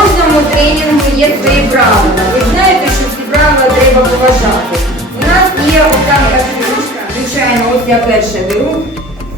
кожному тренінгу є свої правила. Ви знаєте, що ці правила треба поважати. У нас є там фігурка. Звичайно, ось я перше беру.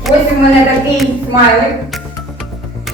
Ось у мене такий смайлик.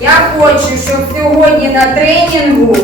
Я хочу, щоб сьогодні на тренінгу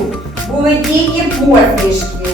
були тільки посмішки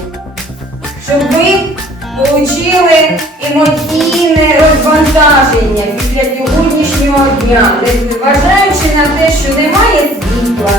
щоб ви отримали емоційне розвантаження після сьогоднішнього дня, незважаючи на те, що немає світла,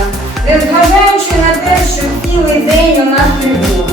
незважаючи на те, що цілий день у нас тривога.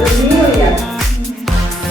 Розуміли як?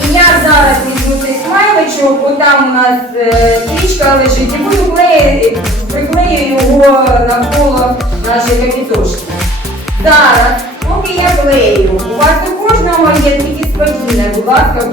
І я зараз візьму цей смайличок, бо там у нас е, стрічка лежить, і буду клеїти, приклею його навколо нашої капітошки. Зараз, поки я клею, у вас у кожного є тільки спокійне, будь ласка,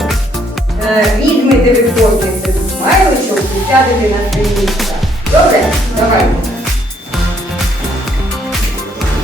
е, візьмете ви кожний смайличок і сядете на своє місце. Добре? Давайте.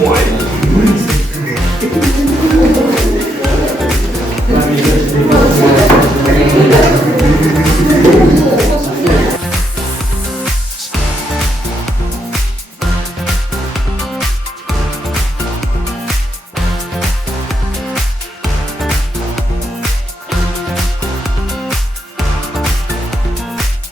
Так,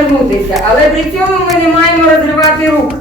повернутися. Але при цьому ми не маємо розривати рук.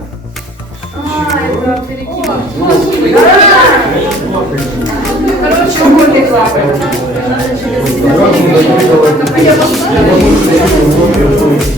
Уходи клапати.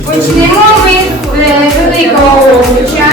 Почнемо ми з е, великого обруча.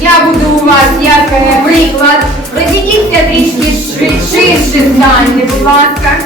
Я буду у вас як приклад. Розійдіться трішки ширше станьте, будь ласка.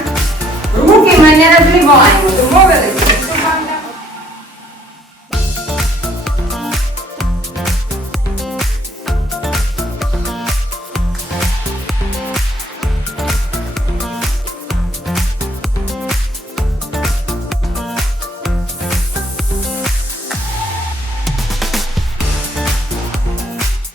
Руки ми не розриваємо. Домовились?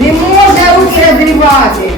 Не можна руки розривати.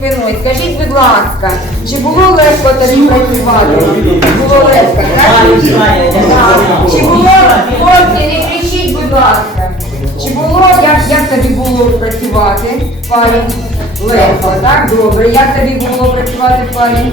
Спиною. Скажіть, будь ласка, чи було легко тобі працювати? Було легко, так? Чи було, хлопці, не кричіть, будь ласка. Чи було, як, як тобі було працювати в парі? Легко, так? Добре. Як тобі було працювати в парі?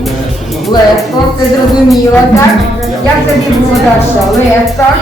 Легко, це зрозуміло, так? Як тобі було далі? Легко.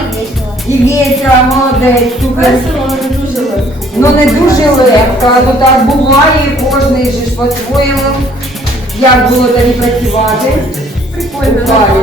І весело, молодець, супер. Ну не дуже легко, ну так буває, кожний же ж по-своєму. Як було тобі працювати? Прикольно. В парі.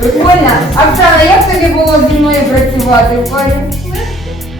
Прикольно. Оксана, як тобі було зі мною працювати в парі?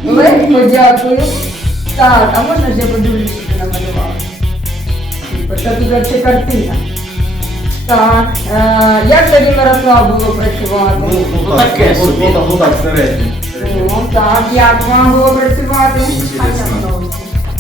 Легко, дякую. Так, а можна ж я подивлюсь, що ти намалювала? Це тут ще картина. Так, е, як тобі Мирослав було працювати? Ну таке собі. Ну так, середньо. Ну, так, як вам було працювати? Інтересно.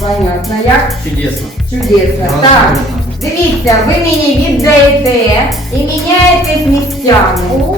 Понятно, як? Чудесно. Чудесно. Так, дивіться, ви мені віддаєте і міняєтесь місцями. О,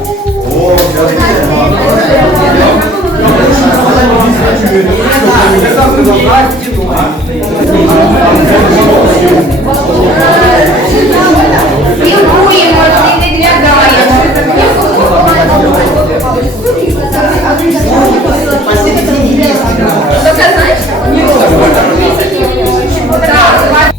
Спілкуємося,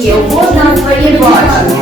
є, у кожного своє бачення.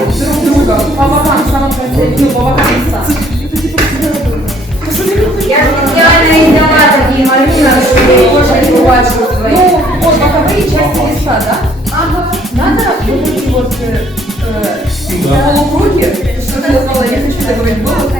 Я спеціально і взяла тоді малюнок, щоб кожен побачив своє. Ну, вот боковые части листа, да? Ага. Надо вот эти вот э, э, полукруги, что ты назвала, я хочу добавить было,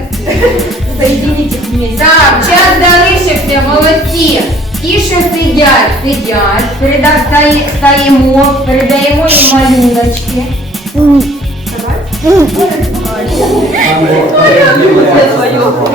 соединить их вместе. Так, час залишився, молодці. Ті, що сидять, сидять, переда- стає- стаємо, передаємо їм малюночки.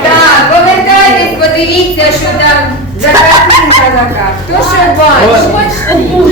Так, повертайтесь, подивіться, що там за картинка така. Хто що бачить?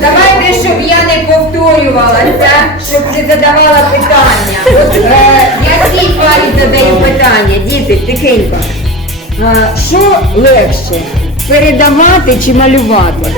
Давайте, щоб я не повторювалася, задавала питання. От, е, я цій парі задаю питання, діти, тихенько. Е, що легше? Передавати чи малювати?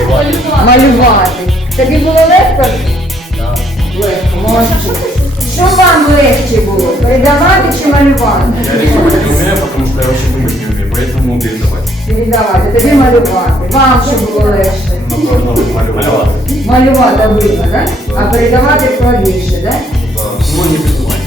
Малювати. Тобі було легко? Легко, молодці. Що вам легше було? Передавати чи малювати? Я рисовать не умею, потому что я вообще думать не умею, поэтому передавать. Передавати, тобі малювати. Вам що було легше? Напевно, малювати. Малювати видно, так? А передавати складніше, так? Ну, не придумать.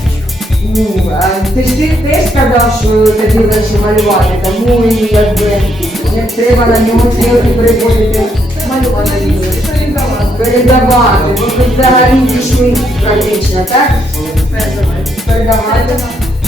Ну, а ти ж ти теж сказав, що тобі легше малювати, тому і якби не треба на нього стрілки переводити. Малювати. Передавати, бо тут взагалі пішли практично, так? Передавати.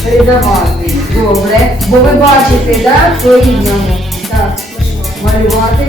Передавати. Добре. Бо ви бачите, так, по-різному. Так. Малювати,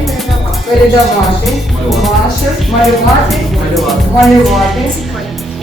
передавати. Ваше. Малювати. Малювати.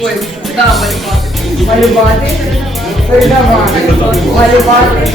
Ой, да, малювати. Малювати, передавати, малювати,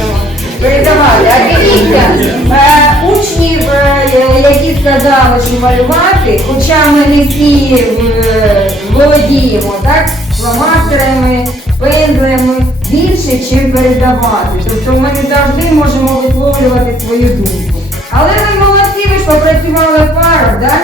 передавати. А дивіться, е, учнів, е, які сказали, що малювати, хоча ми не всі е, володіємо, так, фломастерами, пензлями, більше, чим передавати. Тобто ми не завжди можемо висловлювати свою думку. Але ви молодці, ви ж попрацювали в парах, так?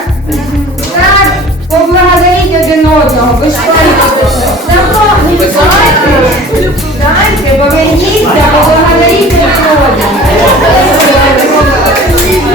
Поблагодаріть один одного, ви ж Дайте, дайте, поверніться, поблагодаріть один одного.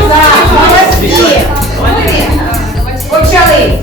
Так, молодці. Почали.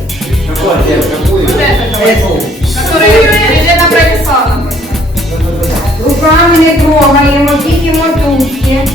Руками не трогаємо, тільки мотузки.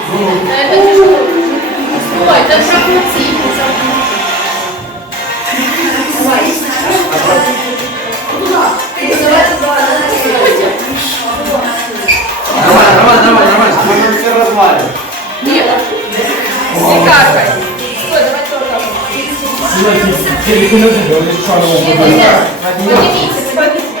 Нет, нет, нет. Поднимите, поднимите.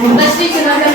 Подождите, надо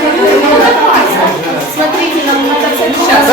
Смотрите, нам надо сейчас.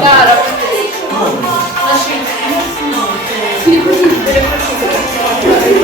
Да, перекрутите.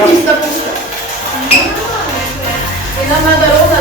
Чисто пусто. И нам надо ровно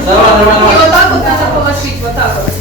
И вот так вот надо положить, вот так вот.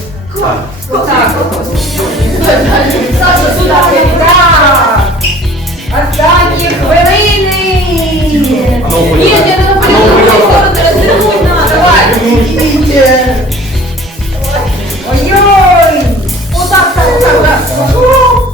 Вот так вот. Сюда. Так. Останні хвилини. Нет, это надо другую развернуть надо. Давай. Ой-ой. Вот так, так, так, так.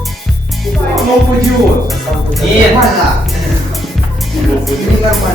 Оно идиот. Нет. Нормально.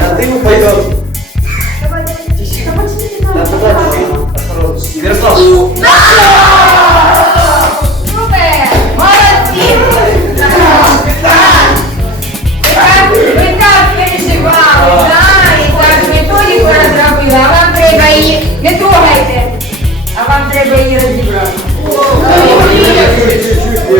А ты упадешь. Давай, давай. упадет. Ярослав.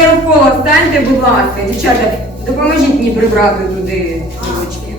У коло встаньте, будь ласка, дівчата, допоможіть мені прибрати туди ручки.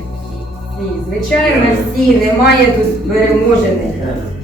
Всі, звичайно, всі, немає тут переможених.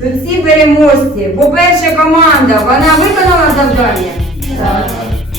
Тут всі переможці, бо перша команда, вона виконала завдання? Так.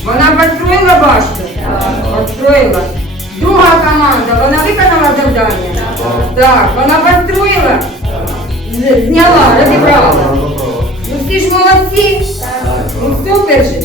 Вона построїла башту? Так. Построїла. Друга команда, вона виконала завдання? Так. Вона построїла? Зняла, розібрала. Ну всі ж молодці. Ну супер же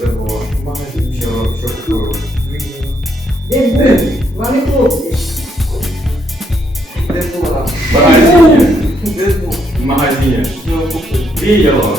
Де було? В магазині. Що, що купили? Де були? Вони хлопці. Де була? В магазині. В магазині. Віяло.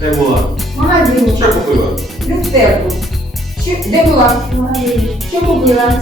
Де була? В магазині. Що купила? Люстерку. Що- Де була? Що купила?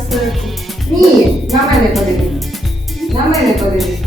Ні, на мене подивись. На мене подивись.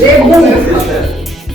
Де був?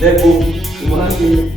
Де був? В магазині.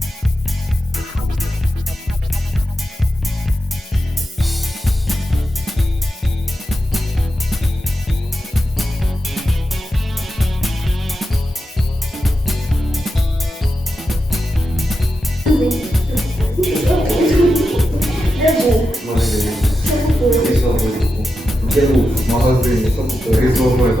В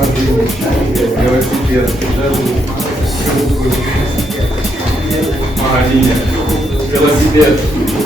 магазині. Велосипед. Де був? Що? В магазині. Велосипед.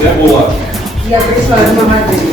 Де була? Я прийшла з магазину.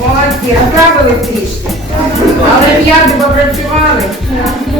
Молодці, розправились трішки. Але п'яти попрацювали?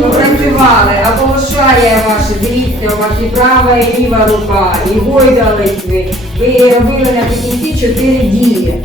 Попрацювали, а полишає ваше, дивіться, у ваші права і ліва рука. І гойдались ви. Ви робили наприкінці чотири дії.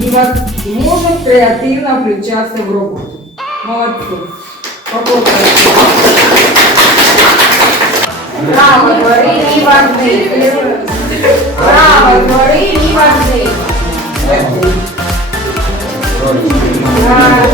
І вас можуть креативно включатися в роботу. Покликайте. Право, гори, вниз. Право, гори, ліва вниз.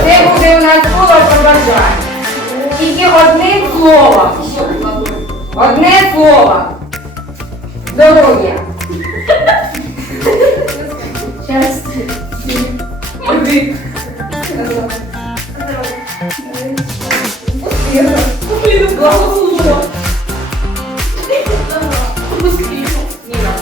Це буде у нас коло побажань. Тільки одним словом. Одне слово. Здоров'я. Щастя. Один. Благослово. Ніна.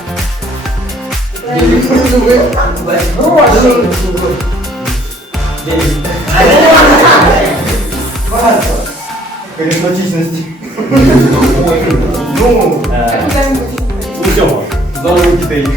Гроші. Харизматичності. Ну, дітей.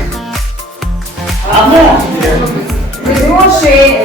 Без грошей,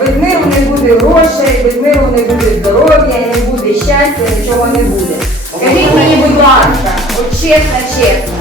без миру не буде грошей, без миру не буде здоров'я, не буде щастя, нічого не буде. Скажіть мені, будь ласка, от чесно, чесно.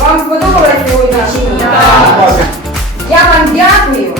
Вам сподобалось сьогодні ні? Я вам дякую.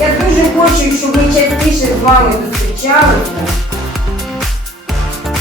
Я дуже хочу, щоб ми частіше з вами зустрічалися.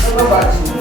До побачення.